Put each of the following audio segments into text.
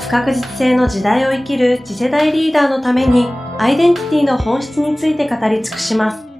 不確実性の時代を生きる次世代リーダーのためにアイデンティティの本質について語り尽くします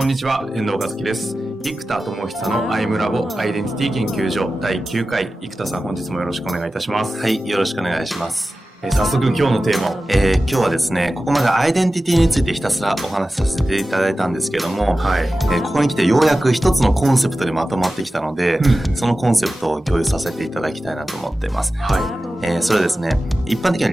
こんにちは、遠藤和樹です。生田智久のアイムラボアイデンティティ研究所第9回、生田さん本日もよろしくお願いいたします。はい、よろしくお願いします。えー早速今日のテーマを。えー今日はですね、ここまでアイデンティティについてひたすらお話しさせていただいたんですけども、はい。えーここに来てようやく一つのコンセプトにまとまってきたので、うんそのコンセプトを共有させていただきたいなと思っています。はえーそれはですね、一般的には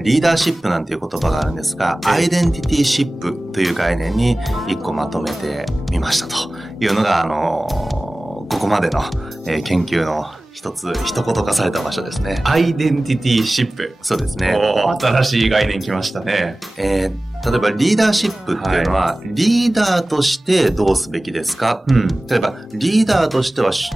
リーダーシップなんていう言葉があるんですが、アイデンティティシップという概念に一個まとめてみましたというのが、あのーここまでの、えー研究の一つ、一言化された場所ですねい。。アイデンティティシップ。そうですね。新しい概念来ましたね。えー例えばリーダーシップっていうのは、リーダーとしてどうすべきですか、うん。例えば、リーダーとしてはし、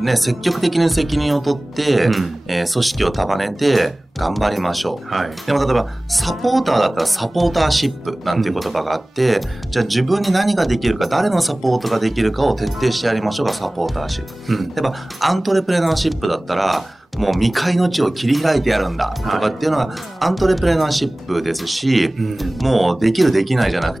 ね、積極的に責任を取って、うんえー組織を束ねて頑張りましょう。はい。でも例えば、サポーターだったらサポーターシップなんていう言葉があって、じゃあ自分に何ができるか、誰のサポートができるかを徹底してやりましょうがサポーターシップ。うん。例えば、アントレプレナーシップだったら、もう未開の地を切り開いてやるんだとかっていうのが、アントレプレナーシップですし、うん。もうできるできないじゃなく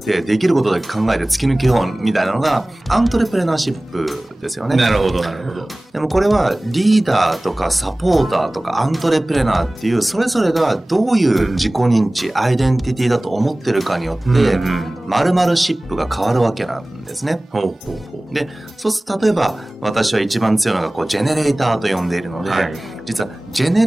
て、できることだけ考えて突き抜けようみたいなのが、アントレプレナーシップですよね。なるほど、なるほど。でもこれはリーダーとかサポーターとかアントレプレナーっていう、それぞれがどういう自己認知、アイデンティティだと思ってるかによって、うん。〇〇シップが変わるわけなんですね。ほうほうほう。で、そうすると例えば私は一番強いのがこうジェネレーターと呼んでいるので、はい実はジェネ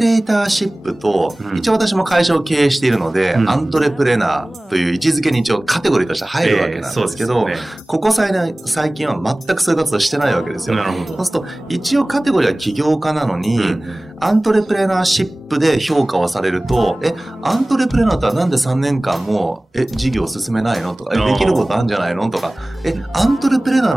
レーターシップと、うん一応私も会社を経営しているので、うんアントレプレナーという位置づけに一応カテゴリーとして入るわけなんですけど、えーそうでここ最近最近は全くそういう活動してないわけですよ。なるほどそうすると、一応カテゴリーは起業家なのに、うんアントレプレナーシップで評価をされると、え、アントレプレナーとはなんで3年間も、え、事業を進めないの？とか、えできることあるんじゃないの？とか、え、アントレプレナー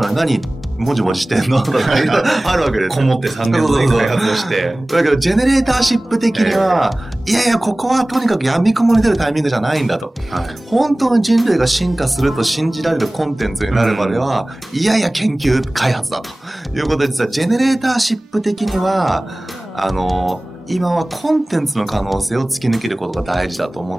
なのに何、もじもじしてんの？とか、あるわけですよ。こもって3年で開発をして。だけど、ジェネレーターシップ的には、いやいや、ここはとにかく闇雲に出るタイミングじゃないんだと。はい。本当に人類が進化すると信じられるコンテンツになるまでは、いやいや研究開発だと。いうことで実はジェネレーターシップ的にはあの今はコンテンツの可能性を突き抜けることが大事だと思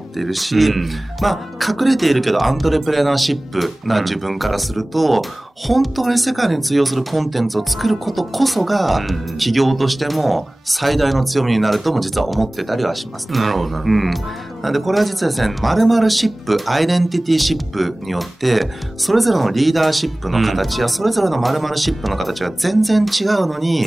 っているし、うんまあ隠れているけどアントレプレナーシップな自分からすると、本当に世界に通用するコンテンツを作ることこそが、うん企業としても最大の強みになるとも実は思ってたりはします。なるほど、なるほど。うん。なんでこれは実はですね、〇〇シップ、アイデンティティシップによって、それぞれのリーダーシップの形や、それぞれの〇〇シップの形が全然違うのに、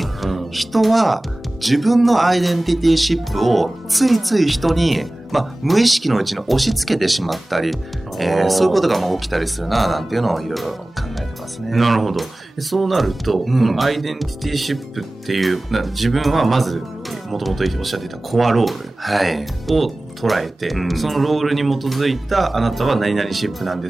うん人は自分のアイデンティティシップをついつい人に、まあ、無意識のうちに押し付けてしまったり、えーそういうことがまあ起きたりするな、なんていうのをいろいろ考えてますね。なるほど。そうなると、うんこのアイデンティティシップっていう、な自分はまず、もともとおっしゃっていたコアローはい。ルを捉えて、うんそのロールに基づいたあなたは何々シップなんで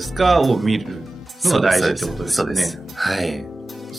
すかを見るのが大事ってことですよね。そうです。はい。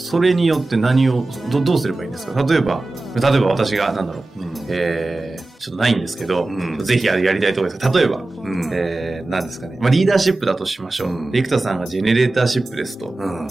それによって何をど、どうすればいいんですか？例えば、例えば私が、なんだろう、うんえー、ちょっとないんですけど、うんぜひやりたいところです例えば、うんえー、何ですかね。まあ、リーダーシップだとしましょう。うんで生田さんがジェネレーターシップですと。うん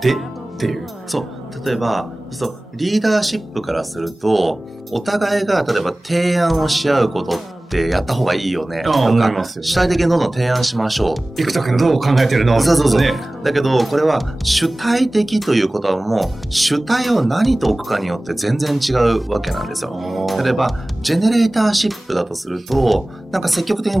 で、っていう。そう。例えば、そう、リーダーシップからすると、お互いが、例えば提案をし合うことってやった方がいいよね。ああとかね主体的にどんどん提案しましょう。生田君どう考えてるの？そうそうそうね。だけど、これは主体的ということはもう、主体を何と置くかによって全然違うわけなんですよ。例えば、ジェネレーターシップだとすると、なんか積極的に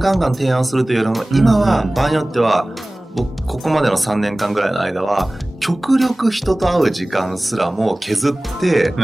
ガンガン提案するというよりも、今は場合によっては、僕、ここまでの3年間ぐらいの間は、極力人と会う時間すらも削って。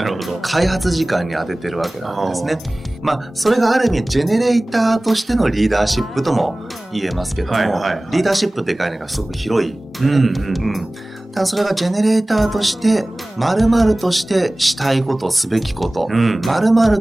開発時間に当ててるわけなんですね。まあ、それがある意味、ジェネレーターとしてのリーダーシップとも言えますけども、はいはいはいリーダーシップって概念がすごく広い。うんうん。うん。ただそれがジェネレーターとして、〇〇としてしたいこと、すべきこと、うん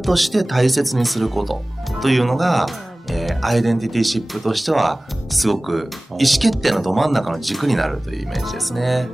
として大切にすることというのが、えーアイデンティティシップとしては、すごく意思決定のど真ん中の軸になるというイメージですね。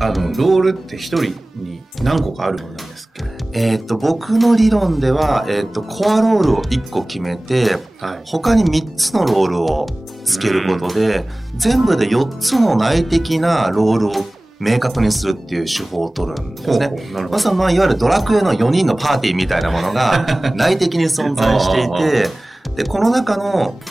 あの、ロールって一人に何個かあるものなんですっけど。えーっと、僕の理論では、えーっと、コアロールを1個決めて、はい。他に3つのロールをつけることで、全部で4つの内的なロールを明確にするっていう手法を取るんですね。まさにまあいわゆるドラクエの4人のパーティーみたいなものが内的に存在していて、で、この中の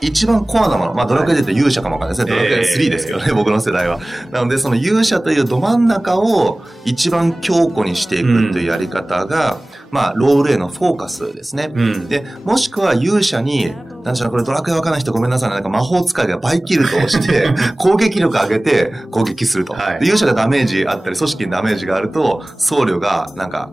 一番コアなもの、まあドラクエで言うと勇者かもわかんないですね。ドラクエ3ですけどね、僕の世代は。なので、その勇者というど真ん中を一番強固にしていくというやり方が、まあロールへのフォーカスですね。うん。で、もしくは勇者に、なんちゃらこれドラクエわからない人ごめんなさいねなんか魔法使いがバイキルトをして、攻撃力上げて攻撃すると。はいで勇者がダメージあったり、組織にダメージがあると、僧侶が、なんか、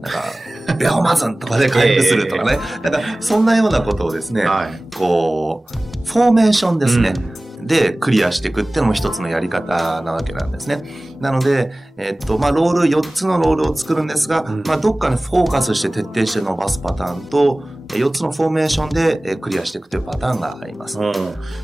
なんか、ベアマズンとかで回復するとかね。なんか、そんなようなことをですね、はい。こう、フォーメーションですね。で、クリアしていくっていうのも一つのやり方なわけなんですね。なので、えっと、まあ、ロール、4つのロールを作るんですが、うんまあ、どっかにフォーカスして徹底して伸ばすパターンと、4つのフォーメーションでえークリアしていくというパターンがあります。うん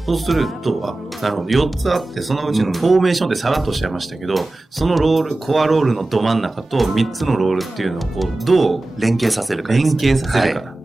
そうすると、あ、なるほど。4つあって、そのうちのフォーメーションでさらっとおっしゃいましたけど、そのロール、コアロールのど真ん中と3つのロールっていうのをこう、どう連携させるかです連ね携させるか。はい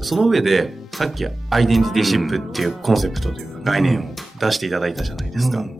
その上で、さっきアイデンティティシップっていうコンセプトというか概念を出していただいたじゃないですか。うん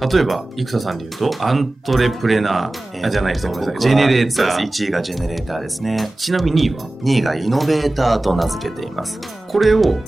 例えば、生田さんで言うと、アントレプレナー、あじゃないですか、ごめんなさい。ジェネレーター。そうです1位がジェネレーターですね。ちなみに2位は？2位がイノベーターと名付けています。これを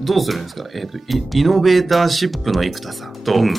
どうするんですか？えっ、とイ、イノベーターシップの生田さんと、うん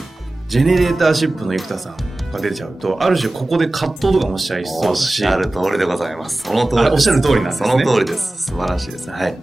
ジェネレーターシップの生田さんが出ちゃうと、ある種ここで葛藤とかもしちゃいそうおっだしし、ゃる通りでございます。その通りです。あおっしゃる通りなんですねその通りです。素晴らしいですね。はい。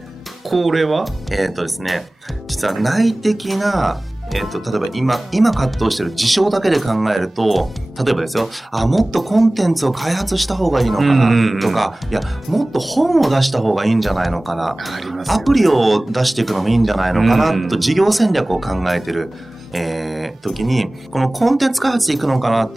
これは？えっ、とですね、実は内的な、えっ、と、例えば今、今葛藤している事象だけで考えると、例えばですよ、あ、もっとコンテンツを開発した方がいいのかなとか、いや、もっと本を出した方がいいんじゃないのかな。ありまアプリを出していくのもいいんじゃないのかうんなと事業戦略を考えてる、えー時に、このコンテンツ開発でいくのかな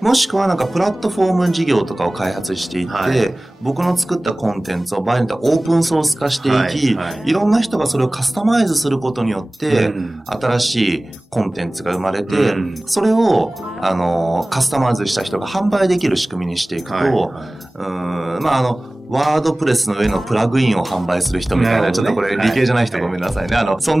もしくはなんかプラットフォーム事業とかを開発していって、はい。僕の作ったコンテンツを場合によってはオープンソース化していき、はいはい。いろんな人がそれをカスタマイズすることによって、うん。新しいコンテンツが生まれて、うん。それを、あの、カスタマイズした人が販売できる仕組みにしていくと、はいうーん、まあ、あの、ワードプレスの上のプラグインを販売する人みたいな、ねちょっとこれ理系じゃない人はいごめんなさいね。あの、そん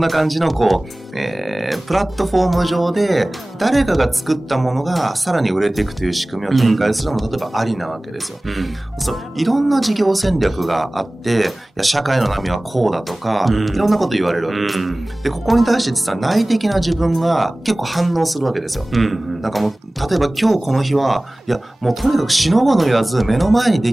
な感じの、こう、えー、プラットフォーム上で、誰かが作ったものがさらに売れていくという仕組みを展開するのも、例えばありなわけですよ。うんそう、いろんな事業戦略があって、いや、社会の波はこうだとか、うんいろんなこと言われるわけです。うんで、ここに対して実は内的な自分が結構反応するわけですよ。うんなんかもう、例えば今日この日は、いや、もうとにかく死のうの言わず、目の前にで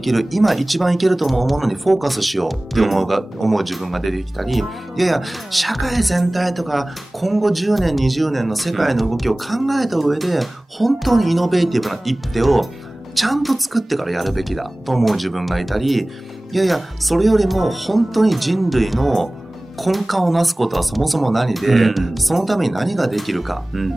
きる、今一番いけると思うものにフォーカスしようって思うが、思う自分が出てきたり、いやいや、社会全体とか、今後10年、20年の世界の動きを考えた上で、本当にイノベーティブな一手を、ちゃんと作ってからやるべきだと思う自分がいたり、いやいや、それよりも本当に人類の根幹をなすことはそもそも何で、うん。そのために何ができるかうん。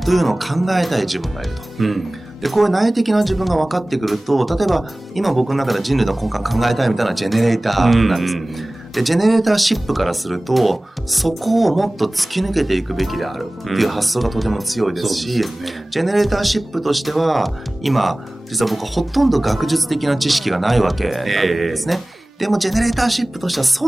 というのを考えたい自分がいると。うんで、こういう内的な自分が分かってくると、例えば今僕の中で人類の根幹考えたいみたいなジェネレーターなんです。で、ジェネレーターシップからすると、そこをもっと突き抜けていくべきである。っていう発想がとても強いですし、そうですよね。ジェネレーターシップとしては、今、実は僕はほとんど学術的な知識がないわけなんですね。でも、ジェネレーターシップとしては、そ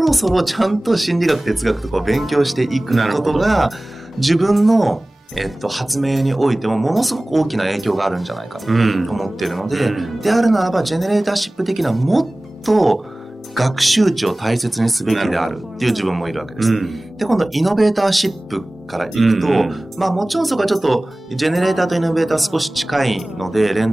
ろそろちゃんと心理学、哲学とかを勉強していくことが、自分の、えっと、発明においても、ものすごく大きな影響があるんじゃないかとうん。思っているので、うん。であるならば、ジェネレーターシップ的なもっと学習値を大切にすべきであるっていう自分もいるわけです。うん。で、今度、イノベーターシップからいくと、うんうん。まあもちろんそこはちょっと、ジェネレーターとイノベーター少し近いので連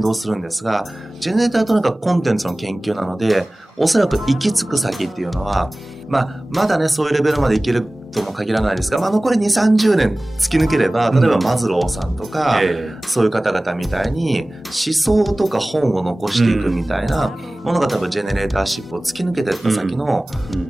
動するんですが、ジェネレーターとなんかコンテンツの研究なので、おそらく行き着く先っていうのは、まあ、まだね、そういうレベルまでいけるとも限らないですが、まあ残り2、30年突き抜ければ、例えばうんマズローさんとか、えそういう方々みたいに思想とか本を残していくみたいなものが多分ジェネレーターシップを突き抜けていった先の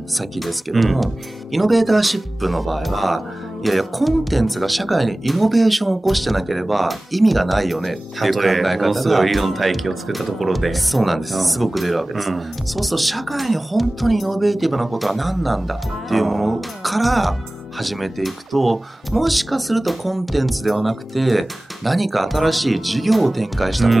先ですけども、イノベーターシップの場合は、いやいや、コンテンツが社会にイノベーションを起こしてなければ意味がないよねっていう考え方がすごい理論体系を作ったところで。そうなんです、うん。すごく出るわけです、うん。そうすると社会に本当にイノベーティブなことは何なんだっていうものから始めていくともしかするとコンテンツではなくて何か新しい事業を展開した方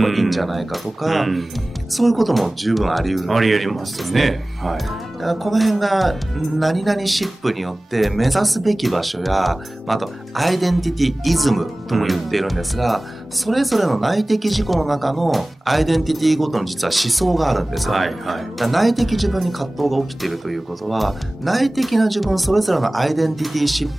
がいいんじゃないかとか、うんそういうことも十分あり得るあり得ますよね。はい。だからこの辺が何々シップによって目指すべき場所や、まあ、あとアイデンティティイズムとも言っているんですが、それぞれの内的自己の中のアイデンティティごとの実は思想があるんですよ。はい、はい。内的自分に葛藤が起きているということは内的な自分それぞれのアイデンティティシッ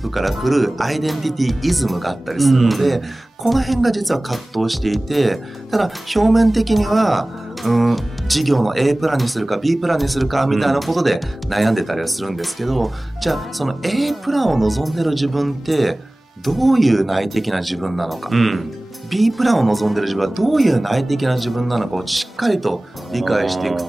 プから来るアイデンティティイズムがあったりするので、うんこの辺が実は葛藤していてただ表面的にはうん事業の A プランにするか B プランにするかみたいなことで悩んでたりはするんですけど、じゃあその A プランを望んでる自分ってどういう内的な自分なのか、うん。B プランを望んでる自分はどういう内的な自分なのかをしっかりと理解していく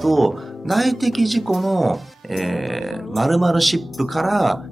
と内的自己の、えー、〇〇シップから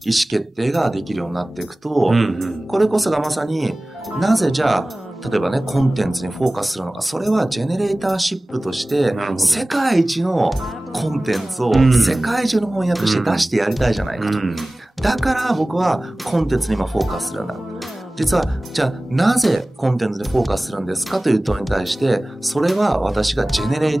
意思決定ができるようになっていくと、うんうん。これこそがまさになぜじゃあ例えばねコンテンツにフォーカスするのかそれはジェネレーターシップとして世界一のコンテンツをうん世界中の翻訳して出してやりたいじゃないかと。うんだから僕はコンテンツに今フォーカスするんだ。実は、じゃあなぜコンテンツにフォーカスするんですかという問いに対して、それは私がジェネレー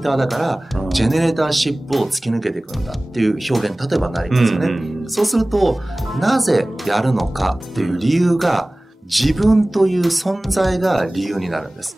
ターだから、うんジェネレーターシップを突き抜けていくんだっていう表現、例えばなりますよね。うんうんそうすると、なぜやるのかっていう理由が、自分という存在が理由になるんです。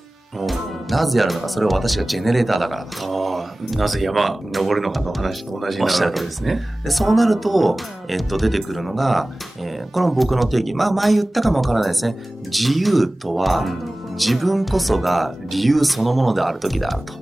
なぜやるのか、それは私がジェネレーターだからだと。なぜ山登るのかの話と同じになるわけですね。でそうなると、えっと、出てくるのが、えーこの僕の定義。まあ、前言ったかもわからないですね。自由とは、自分こそが理由そのものである時であると。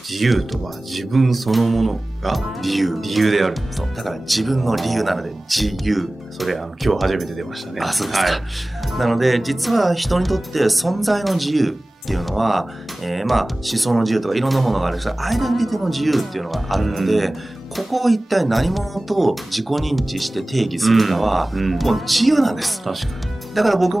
自由とは自分そのものが理由。理由である。そう。だから自分の理由なので自由。それ、あの、今日初めて出ましたね。あそうですかはい。なので、実は人にとって存在の自由っていうのは、えーまあ思想の自由とかいろんなものがあるんですが、アイデンティティの自由っていうのがあるので、うここを一体何者と自己認知して定義するかは、うんもう自由なんです。確かだから僕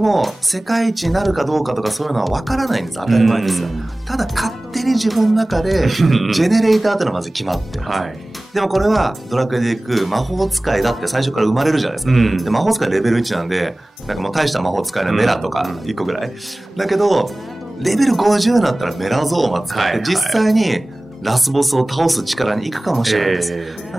も世界一になるかどうかとかそういうのは分からないんです。当に。たり前ですよ。ただ勝手に自分の中で、ジェネレーターっていうのがまず決まってます。はい。でもこれはドラクエでいく魔法使いだって最初から生まれるじゃないですか。んで魔法使いレベル1なんで、なんかもう大した魔法使いのメラとかうん1個ぐらい。だけど、レベル50になったらメラゾーマ使って、はいはい。実際にラスボスを倒す力に行くかもしれないです。えな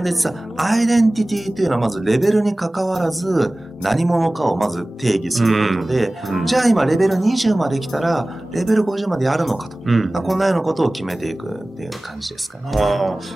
んで実はアイデンティティというのはまずレベルに関わらず何者かをまず定義することで、ーうん。じゃあ今レベル20まで来たらレベル50までやるのかと。こんなようなことを決めていくっていう感じですかね。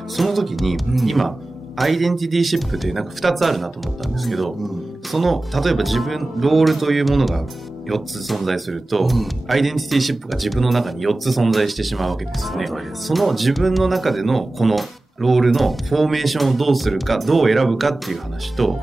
その時に、うん。今、アイデンティティシップってなんか2つあるなと思ったんですけど、うんその、例えば自分、ロールというものが4つ存在すると、うん。アイデンティティシップが自分の中に4つ存在してしまうわけですね。その自分の中でのこのロールのフォーメーションをどうするか、どう選ぶかっていう話と、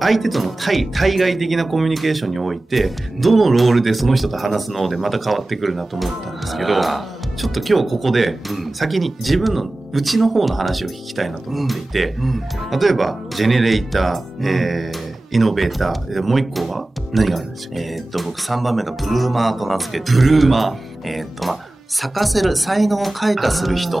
相手との対対外的なコミュニケーションにおいて、どのロールでその人と話すのでまた変わってくるなと思ったんですけど、あちょっと今日ここで先に自分の内の方の話を聞きたいなと思っていて、うん。例えば、ジェネレーター、ん。えー、イノベーター、でもう一個は？何があるんでしょうえーっと、僕3番目がブルーマーと名付けて。ブルーマー。えーっと、まあ、咲かせる、才能を開花する人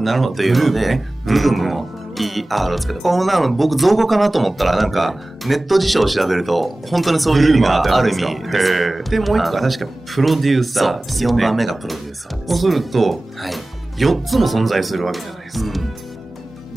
なるほど。というのでブルームね、ブルームを ER をつけて、このなの僕造語かなと思ったら、なんか、ネット辞書を調べると、本当にそういう意味がある意味です。で、もう一個は確かプロデューサー、ですよね。4番目がプロデューサーです。そうすると、はい。4つも存在するわけじゃないですか。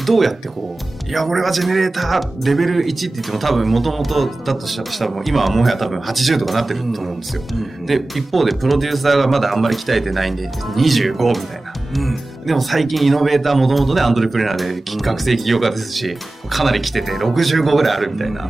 どうやってこう、いや、俺はジェネレーターレベル1って言っても多分元々だとしたらもう今はもはや多分80とかなってると思うんですよ。うんで、一方でプロデューサーがまだあんまり鍛えてないんで25みたいな。うん。でも最近イノベーターもともとね、アンドレプレナーで企画性起業家ですし、かなり来てて65ぐらいあるみたいな。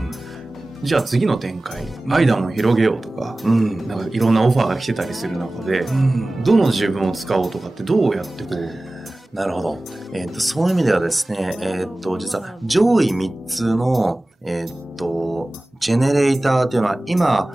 じゃあ次の展開、アイダムを広げようとか、うん。なんかいろんなオファーが来てたりする中で、うん。どの自分を使おうとかってどうやってこう、なるほど。えっ、と、そういう意味ではですね、えっ、と、実は上位3つの、えっ、と、ジェネレーターっていうのは今、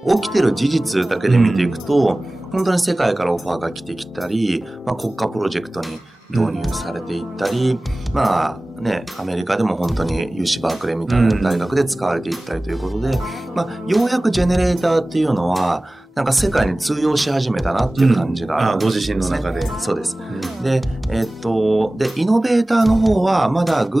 起きてる事実だけで見ていくと、本当に世界からオファーが来てきたり、まあ、国家プロジェクトに導入されていったり、まあ、ね、アメリカでも本当に UC バークレーみたいな大学で使われていったりということで、まあ、ようやくジェネレーターっていうのは、なんか世界に通用し始めたなっていう感じがあご自身の中で。そうです。うん。で、えっと、で、イノベーターの方はまだ具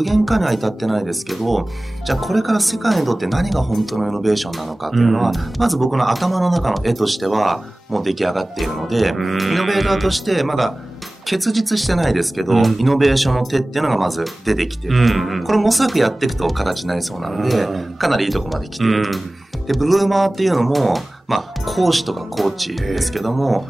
現化には至ってないですけど、じゃあこれから世界にとって何が本当のイノベーションなのかっていうのは、うん。まず僕の頭の中の絵としてはもう出来上がっているので、イうん。ノベーターとしてまだ結実してないですけど、うんイノベーションの手っていうのがまず出てきてる。うんうんこれ模索やっていくと形になりそうなのでうん、かなりいいとこまで来てる。ん。で、ブルーマーっていうのも、まあ、講師とかコーチですけども、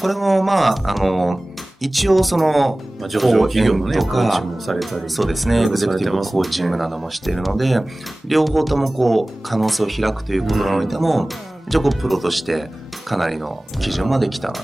これもまあ、あの、一応その、まあ、上場企業のね、とコーチか、もされたり。そうですね、エグゼクティブコーチングなどもしているので、両方ともこう、可能性を開くということにおいても、一応こう、プロとしてかなりの基準まで来たなと。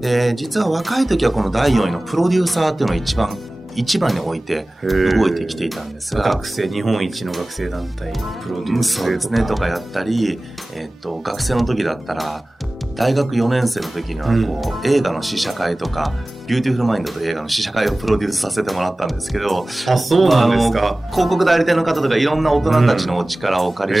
で、実は若い時はこの第4位のプロデューサーっていうのを一番、一番に置いて動いてきていたんですが、学生、日本一の学生団体、プロデュースそうですね、とかやったり、えっと、学生の時だったら、大学4年生の時にはこう、映画の試写会とか、ビューティフルマインドという映画の試写会をプロデュースさせてもらったんですけど、あ、そうなんですか。広告代理店の方とかいろんな大人たちのお力をお借り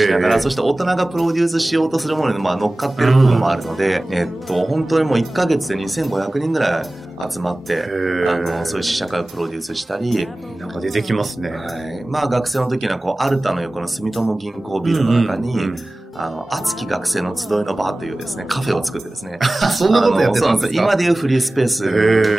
しながら、うんええそして大人がプロデュースしようとするものにまあ乗っかってる部分もあるので、えっと、本当にもう1ヶ月で2500人ぐらい集まって、あの、そういう試写会をプロデュースしたり、なんか出てきますね。はい。まあ学生の時にはこう、アルタの横の住友銀行ビルの中に、うんうんあの、熱き学生の集いの場というですね、カフェを作ってですね。そんなことやってたんですか？今でいうフリースペース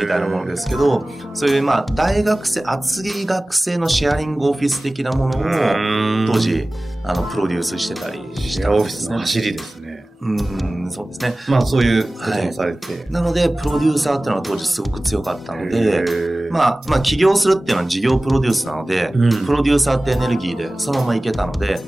みたいなものですけど、そういうまあ、大学生、熱い学生のシェアリングオフィス的なものを、うん当時、あの、プロデュースしてたりしシェアオフィスたんですね。の走りですね。うん、そうですね。まあそういうこともされて。なので、プロデューサーっていうのは当時すごく強かったので、まあ、まあ、起業するっていうのは事業プロデュースなので、うんプロデューサーってエネルギーでそのままいけたので、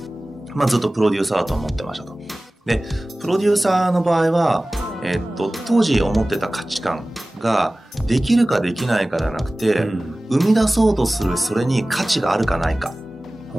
まあ、ずっとプロデューサーだと思ってましたと。で、プロデューサーの場合は、えっと、当時思ってた価値観が、できるかできないかではなくて、うん生み出そうとするそれに価値があるかないか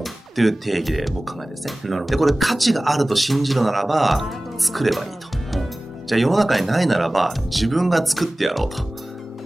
っていう定義で僕考えてですね。で。これ価値があると信じるならば、作ればいいと。じゃあ世の中にないならば、自分が作ってやろうと。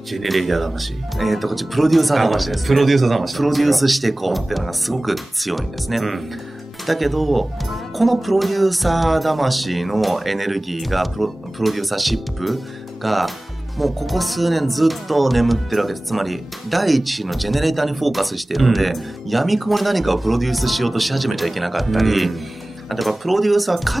ジェネレイヤー魂。えっ、と、こっちプロデューサー魂です、ね。プロデューサー魂。プロデュースしていこうっていうのがすごく強いんですね。うん。だけど、このプロデューサー魂のエネルギーが、プロプロデューサーシップが、もうここ数年ずっと眠ってるわけです。つまり、第一のジェネレーターにフォーカスしているので、闇雲に何かをプロデュースしようとし始めちゃいけなかったり、うんあとやっぱプロデューサーは価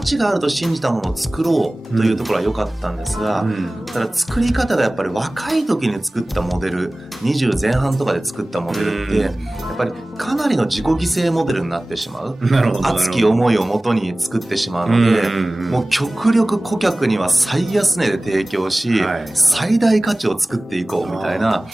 値があると信じたものを作ろうというところは良かったんですが、うん。ただ作り方がやっぱり若い時に作ったモデル20前半とかで作ったモデルって、うん。やっぱりかなりの自己犠牲モデルになってしまう。熱き思いをもとに作ってしまうので、もう極力顧客には最安値で提供し、はい。最大価値を作っていこうみたいな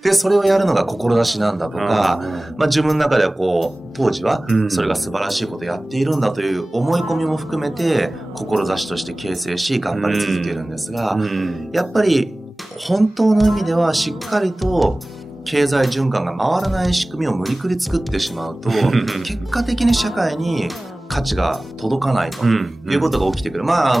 でそれをやるのが志なんだとか、まあ、自分の中ではこう当時はうんそれが素晴らしいことをやっているんだという思い込みも含めて志として形成し頑張り続けるんですが、うんやっぱり本当の意味ではしっかりと経済循環が回らない仕組みを無理くり作ってしまうと 結果的に社会に価値が届かないと。うんいうことが起きてくる。まあ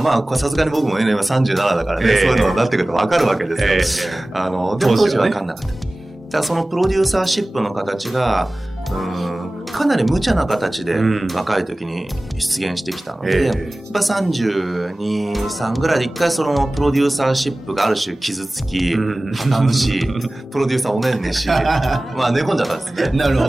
まあ、これさすがに僕もね、今37だからね、ええそういうのになってくると分かるわけですよ。えあの、でも当時は分かんなかった。じゃあそのプロデューサーシップの形が、うん、かなり無茶な形でうん。若い時に出現してきたので、やっえぱ32、3ぐらいで一回そのプロデューサーシップがある種傷つき、うん。し、プロデューサーおねんねし、まあ寝込んじゃったんですね。なるほ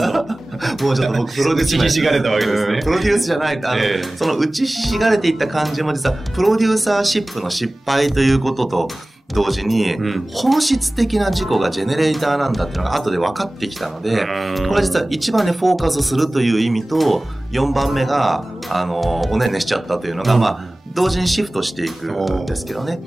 ど。もうちょっと僕プロデュース打ちひしがれたわけですね。うん。プロデュースじゃない。あの、ええ。その打ちひしがれていった感じも実はプロデューサーシップの失敗ということと同時に、うん本質的な事故がジェネレーターなんだっていうのが後で分かってきたので、これは実は1番にフォーカスするという意味と4番目があのおねんねしちゃったというのが、うんまあ同時にシフトしていくんですけどね。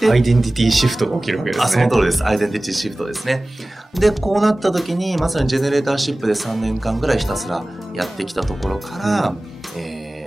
でアイデンティティシフトが起きるわけですね。あ、その通りです。アイデンティティシフトですね。で、こうなった時に、まさにジェネレーターシップで3年間ぐらいひたすらやってきたところから、えー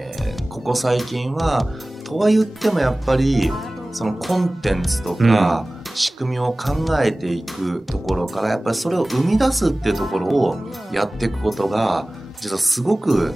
ここ最近は、とは言ってもやっぱり、そのコンテンツとか、仕組みを考えていくところから、やっぱりそれを生み出すっていうところをやっていくことが、実はすごく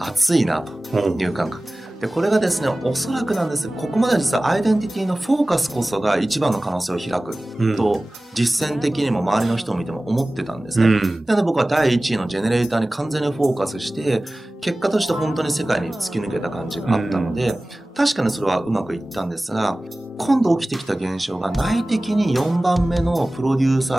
熱いなとうんいう感覚。で、これがですね、おそらくなんですここまでは実はアイデンティティのフォーカスこそが一番の可能性を開くうんと、実践的にも周りの人を見ても思ってたんですね。うん。なので僕は第1位のジェネレーターに完全にフォーカスして、結果として本当に世界に突き抜けた感じがあったので、確かにそれはうまくいったんですが、今度起きてきた現象が内的に4番目のプロデューサ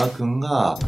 ーくんが、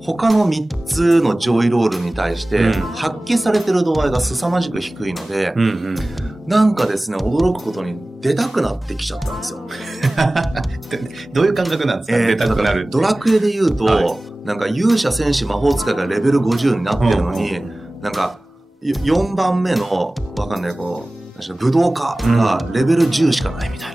他の3つの上位ロールに対してうん発揮されてる度合いが凄まじく低いので、うんうん。なんかですね、驚くことに出たくなってきちゃったんですよ。どういう感覚なんですか、出たくなるドラクエで言うと、はなんか勇者戦士魔法使いがレベル50になってるのに、なんか、4番目の、わかんない、こう、武道家がレベル10しかないみたい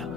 な。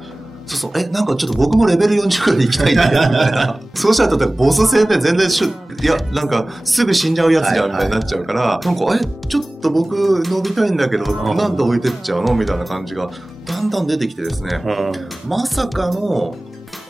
そうそう、え、なんかちょっと僕もレベル40くらいで行きたいんだよ、みたいな。そうしたら、だってボス戦で全然しゅ、いや、なんか、すぐ死んじゃうやつじゃん、みたいになっちゃうから、なんか、え、ちょっと僕伸びたいんだけど、ん。なんで置いてっちゃうのみたいな感じが、だんだん出てきてですね、うん。まさかの、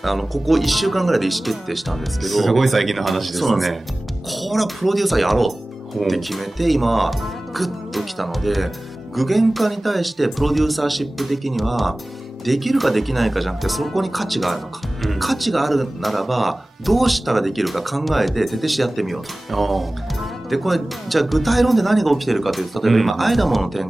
あの、ここ1週間ぐらいで意思決定したんですけど、すごい最近の話ですね。これはプロデューサーやろうって決めて今グッときたので具現化に対してプロデューサーシップ的にはできるかできないかじゃなくてそこに価値があるのか。うん。価値があるならばどうしたらできるか考えて徹底してやってみようと。あでこれじゃあ具体論で何が起きてるかというと例えば今、うん。アイダモの展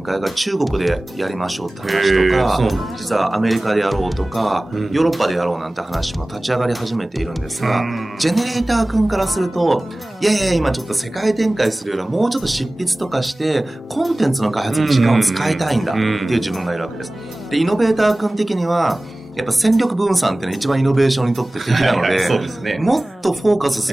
開が中国でやりましょうってー話とか実はアメリカでやろうとか、うん。ヨーロッパでやろうなんて話も立ち上がり始めているんですが、うん。ジェネレーター君からすると、いやいや、今ちょっと世界展開するよりはもうちょっと執筆とかして、コンテンツの開発に時間を使いたいんだっていう自分がいるわけです。で、イノベーター君的には、やっぱ戦力分散っていうのが一番イノベーションにとって的なのはいはいそうで、ね。もっとフォーカスす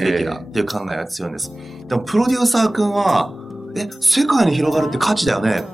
べきだっていう考えが強いんです。でも、プロデューサー君は、え、世界に広がるって価値だよね。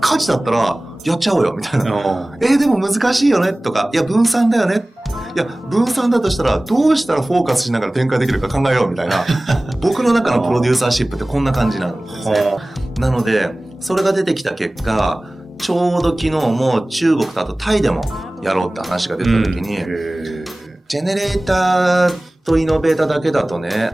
価値だったら、やっちゃおうよ、みたいな。あえーでも難しいよねとか、いや、分散だよね。いや、分散だとしたら、どうしたらフォーカスしながら展開できるか考えようみたいな。僕の中のプロデューサーシップってこんな感じなんですね。はなので、それが出てきた結果、ちょうど昨日も中国とあとタイでもやろうって話が出た時に、へジェネレーターとイノベーターだけだとね、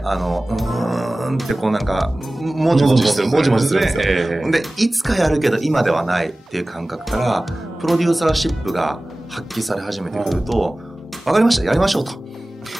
あの、うーんってこうなんか、もじもじする、もじもじするんですよ。ええで、いつかやるけど今ではないっていう感覚から、プロデューサーシップが発揮され始めてくると、わかりました、やりましょうと。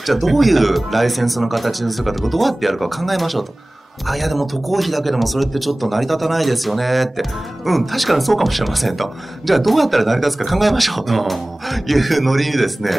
じゃあどういうライセンスの形にするかってどうやってやるかを考えましょうと。あ、いやでも渡航費だけでもそれってちょっと成り立たないですよねって。うん、確かにそうかもしれませんと。じゃあどうやったら成り立つか考えましょうあというノリにですね、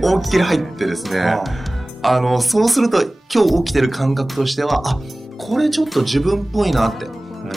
大きり入ってですね、ああの、そうすると今日起きてる感覚としては、あ、これちょっと自分っぽいなって。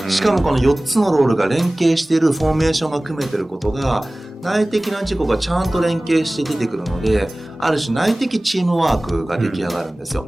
しかもこの4つのロールが連携しているフォーメーションが組めてることが内的な事故がちゃんと連携して出てくるのである種内的チームワークが出来上がるんですよ、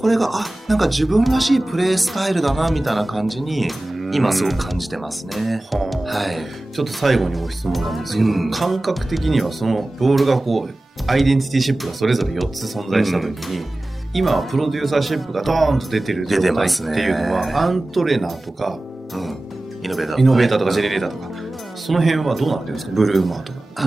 これがあなんか自分らしいプレイスタイルだなみたいな感じに今すごく感じてますね。はあ。はい。ちょっと最後にご質問なんですけど、うん。感覚的にはそのロールがこうアイデンティティシップがそれぞれ4つ存在した時に、今はプロデューサーシップがドーンと出てる状態っていうのは、アントレーナーとかうん。イノベーターイノベーターとかジェネネレーターとかその辺はどうなってるんですか？ブルーマーとか。あ。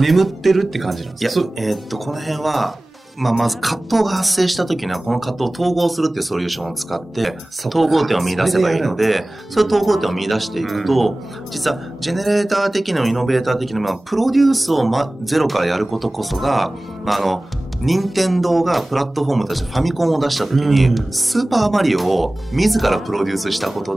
眠ってるって感じなんですか？そえーっとこの辺はまあ、まず葛藤が発生した時にはこの葛藤を統合するっていうソリューションを使って統合点を見出せばいいので、それ統合点を見出していくと、実はジェネレーター的なイノベーター的な、まあ、プロデュースを、ま、ゼロからやることこそが、まあ、あの、任天堂がプラットフォームとしてファミコンを出した時に、うん。スーパーマリオを自らプロデュースしたこと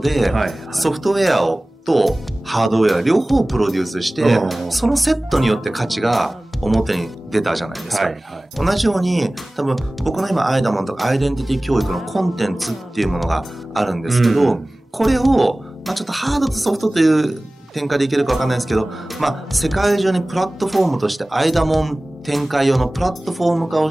で、はいソフトウェアをとハードウェア両方プロデュースしてう、ん。そのセットによって価値が表に出たじゃないですか。はいはい同じように多分僕の今アイダモンとかアイデンティティ教育のコンテンツっていうものがあるんですけど、うんこれを、まあ、ちょっとハードとソフトという展開でいけるかわかんないですけど、まあ、世界中にプラットフォームとしてアイダモン展開用のプラットフォーム化を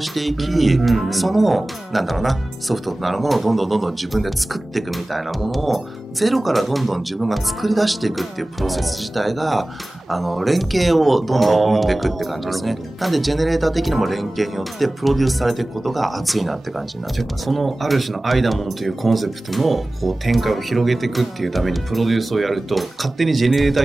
していき、うんうんうんその、なんだろうな、ソフトとなるものをどんどんどんどん自分で作っていくみたいなものを、ゼロからどんどん自分が作り出していくっていうプロセス自体が、あの、連携をどんどん生んでいくって感じですね。なんで、ジェネレーター的にも連携によってプロデュースされていくことが熱いなって感じになってます。そのある種のアイダモンというコンセプトのこう展開を広げていくっていうためにプロデュースをやると勝手にジェネレーター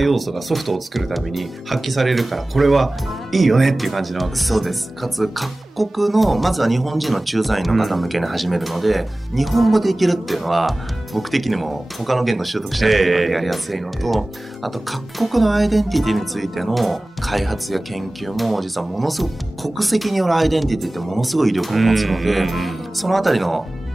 要素がソフトを作るために発揮されるからこれはいいよねっていう感じなわけですそうです。かつ、各国の、まずは日本人の駐在員の方向けに始めるので、日本語でいけるっていうのは、僕的にも他の言語習得したいのでやりやすいのと、あと各国のアイデンティティについての開発や研究も、実はものすごく、国籍によるアイデンティティってものすごい威力を持つので、そのあたりの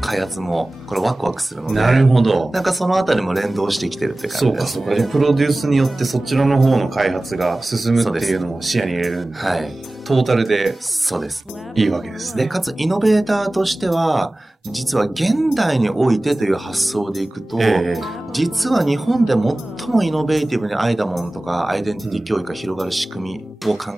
開発も、これワクワクするので。なるほど。なんかそのあたりも連動してきてるって感じです、ね。そうか、そうか。プロデュースによってそちらの方の開発が進むっていうのも視野に入れるんで。はい。トータルで。そうです。いいわけですね。で、かつイノベーターとしては、実は現代においてという発想でいくと、えー、実は日本で最もイノベーティブにアイダモンとかアイデンティティ教育が広がる仕組みを考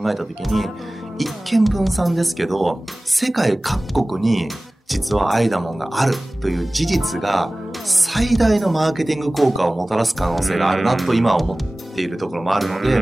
えたときに、一見分散ですけど、世界各国に実はアイダモンがあるという事実が最大のマーケティング効果をもたらす可能性があるなと今は思っているところもあるので、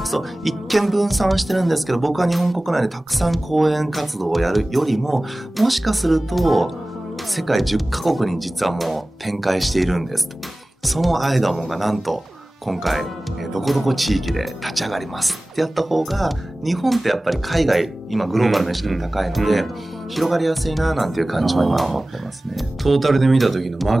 そう、一見分散してるんですけど、僕は日本国内でたくさん講演活動をやるよりも、もしかすると、世界10カ国に実はもう展開しているんですと。そのアイダモンがなんと、今回、どこどこ地域で立ち上がりますってやった方が、日本ってやっぱり海外、今グローバルの意識が高いので、広がりやすいななんていう感じは今思ってますね。トータルで見た時のマー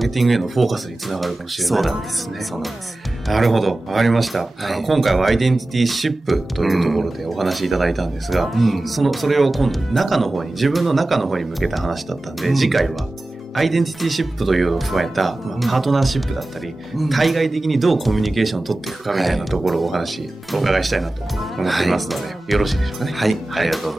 ケティングへのフォーカスにつながるかもしれないですね。そうなんです。なるほど。わかりました、はい、今回はアイデンティティシップというところでお話しいただいたんですが、うん、その、それを今度中の方に、自分の中の方に向けた話だったんで、うん、次回はアイデンティティシップというのを踏まえた、まあ、パートナーシップだったり、うん、対外的にどうコミュニケーションを取っていくかみたいなところをお話、お伺いしたいなと思っていますので、はい、よろしいでしょうかね？はい、ありがとうご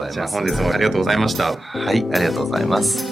ざいます。じゃあ本日もありがとうございました。はい、ありがとうございます。